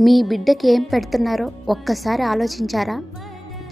మీ బిడ్డకి ఏం పెడుతున్నారో ఒక్కసారి ఆలోచించారా?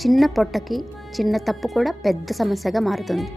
చిన్న పొట్టకి చిన్న తప్పు కూడా పెద్ద సమస్యగా మారుతుంది.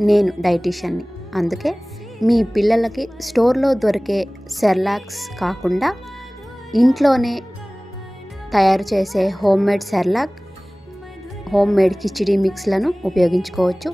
నేను డైటీషియన్ని. అందుకే మీ పిల్లలకి స్టోర్లో దొరికే సెర్లాక్స్ కాకుండా ఇంట్లోనే తయారు చేసే home made Cerelac home made khichdi మిక్స్లను ఉపయోగించుకోవచ్చు.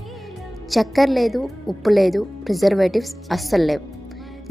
చక్కెర లేదు ఉప్పు లేదు ప్రిజర్వేటివ్స్ అస్సలు లేవు.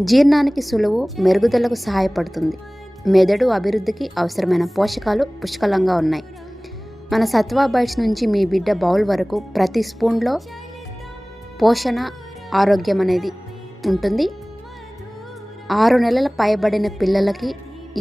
జీర్ణానికి సులువు మెరుగుదలకు సహాయపడుతుంది. మెదడు అభివృద్ధికి అవసరమైన పోషకాలు పుష్కలంగా ఉన్నాయి. మన సత్వా బైట్స్ నుంచి మీ బిడ్డ బౌల్ వరకు ప్రతి స్పూన్లో పోషణ ఆరోగ్యం అనేది ఉంటుంది. ఆరు నెలల పైబడిన పిల్లలకి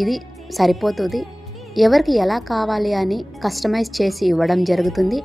ఇది సరిపోతుంది. ఎవరికి ఎలా కావాలి అని కస్టమైజ్ చేసి ఇవ్వడం జరుగుతుంది.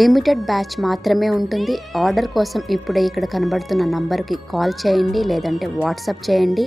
లిమిటెడ్ బ్యాచ్ మాత్రమే ఉంటుంది. ఆర్డర్ కోసం ఇప్పుడే ఇక్కడ కనబడుతున్న నంబర్కి కాల్ చేయండి లేదంటే వాట్సాప్ చేయండి.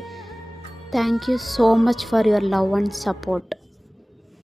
Thank you so much for your love and support.